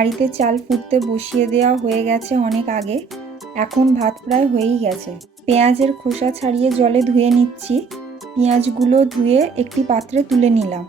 হাঁড়িতে চাল ফুটতে বসিয়ে দেওয়া হয়ে গেছে অনেক আগে। এখন ভাত প্রায় হয়েই গেছে। পেঁয়াজের খোসা ছাড়িয়ে জলে ধুয়ে নিচ্ছি। পেঁয়াজগুলো ধুয়ে একটি পাত্রে তুলে নিলাম।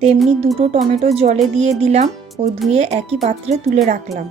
তেমনি দুটো টমেটো জলে দিয়ে দিলাম ও ধুয়ে একই পাত্রে তুলে রাখলাম।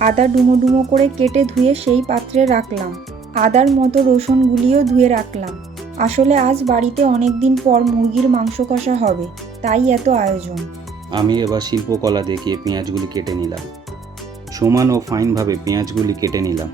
আদা ডুমো ডুমো করে কেটে ধুয়ে সেই পাত্রে রাখলাম। আদার মতো রসুনগুলিও ধুয়ে রাখলাম। আসলে আজ বাড়িতে অনেক দিন পর মুরগির মাংস কষা হবে, তাই এত আয়োজন। আমি এবার শিল্পকলা দেখিয়ে পেঁয়াজগুলি কেটে নিলাম। সমান ও ফাইনভাবে পেঁয়াজগুলি কেটে নিলাম।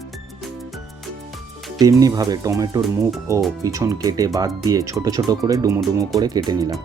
তেমনিভাবে টমেটোর মুখ ও পিছন কেটে বাদ দিয়ে ছোট ছোট করে ডুমো ডুমো করে কেটে নিলাম।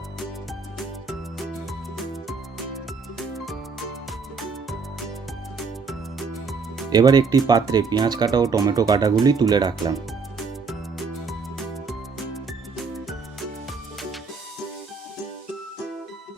এবার একটি পাত্রে পেঁয়াজ কাটা ও টমেটো কাটাগুলি তুলে রাখলাম।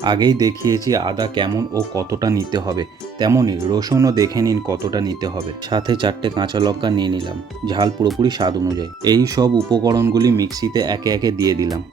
আগেই দেখিয়েছি আদা কেমন ও কতটা নিতে হবে। তেমনই রসুনও দেখে নিন কতটা নিতে হবে। সাথে চারটে কাঁচা লঙ্কা নিয়ে নিলাম। ঝাল পুরোপুরি স্বাদ অনুযায়ী। এই সব উপকরণগুলি মিক্সিতে একে একে দিয়ে দিলাম।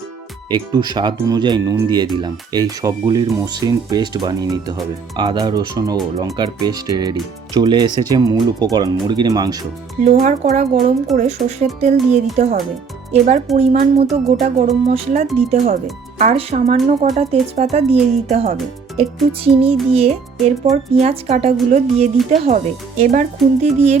একটু স্বাদ অনুযায়ী নুন দিয়ে দিলাম। এই সবগুলির মসৃণ পেস্ট বানিয়ে নিতে হবে। আদা, রসুন ও লঙ্কার পেস্ট রেডি। চলে এসেছে মূল উপকরণ, মুরগির মাংস। লোহার কড়া গরম করে সর্ষের তেল দিয়ে দিতে হবে। এবার পরিমাণ মতো গোটা গরম মশলা দিতে হবে আর সামান্য কটা তেজপাতা দিয়ে দিতে হবে। একটু চিনি দিয়ে এরপর পেঁয়াজ কাটাগুলো দিয়ে দিতে হবে। এবার খুন্তি দিয়ে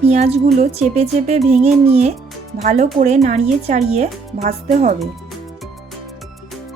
পেঁয়াজগুলো চেপে চেপে ভেঙে নিয়ে ভালো করে নাড়িয়ে চাড়িয়ে ভাজতে হবে।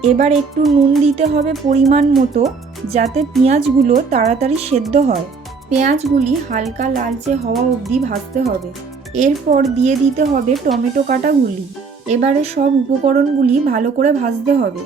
এবার একটু নুন দিতে হবে পরিমাণ মতো যাতে পেঁয়াজগুলো তাড়াতাড়ি সেদ্ধ হয়। পেঁয়াজগুলি হালকা লালচে হওয়া অবধি ভাজতে হবে। এরপর দিয়ে দিতে হবে টমেটো কাটাগুলি। এবারে সব উপকরণগুলি ভালো করে ভাজতে হবে।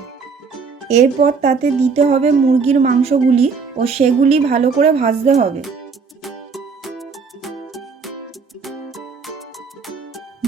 এরপর তাতে দিতে হবে মুরগির মাংসগুলি ও সেগুলি ভালো করে ভাজতে হবে।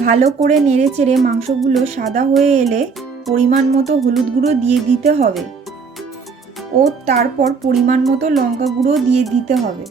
ভালো করে নেড়ে চেড়ে মাংসগুলো সাদা হয়ে এলে পরিমাণ মতো হলুদ গুঁড়ো দিয়ে দিতে হবে। ও তারপর পরিমাণ মতো লঙ্কা গুঁড়ো দিয়ে দিতে হবে।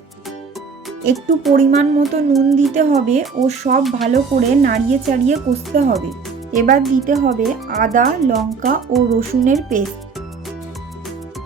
একটু পরিমাণ মতো নুন দিতে হবে ও সব ভালো করে নাড়িয়ে চাড়িয়ে কষতে হবে। এবার দিতে হবে আদা, লঙ্কা ও রসুনের পেস্ট।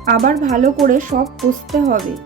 আবার ভালো করে সব কষতে হবে।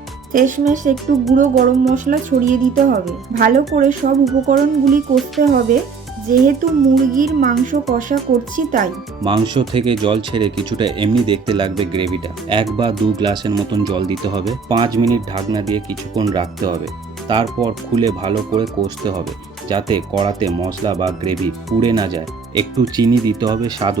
শেষমেশ একটু গুঁড়ো গরম মশলা ছড়িয়ে দিতে হবে। ভালো করে সব উপকরণগুলি কষতে হবে। যেহেতু মুরগির মাংস কষা করছি তাই। মাংস থেকে জল ছেড়ে কিছুটা এমনি দেখতে লাগবে গ্রেভিটা। এক বা দু গ্লাসের মতন জল দিতে হবে। পাঁচ মিনিট ঢাকনা দিয়ে কিছুক্ষণ রাখতে হবে। তারপর খুলে ভালো করে কষতে হবে, যাতে কড়াতে মশলা বা গ্রেভি পুড়ে না যায়। একটু চিনি দিতে হবে স্বাদ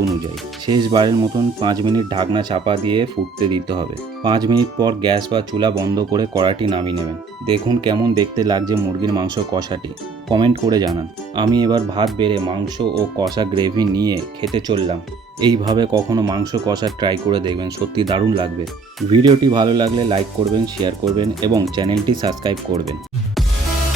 অনুযায়ী। শেষবারের মতন পাঁচ মিনিট ঢাকনা চাপা দিয়ে ফুটতে দিতে হবে। পাঁচ মিনিট পর গ্যাস বা চুলা বন্ধ করে কড়াটি নামিয়ে নেবেন। দেখুন কেমন দেখতে লাগছে মুরগির মাংস কষাটি। কমেন্ট করে জানান। আমি এবার ভাত বেড়ে মাংস ও কষা গ্রেভি নিয়ে খেতে চললাম। এইভাবে কখনো মাংস কষা ট্রাই করে দেখবেন, সত্যি দারুণ লাগবে। ভিডিওটি ভালো লাগলে লাইক করবেন, শেয়ার করবেন এবং চ্যানেলটি সাবস্ক্রাইব করবেন।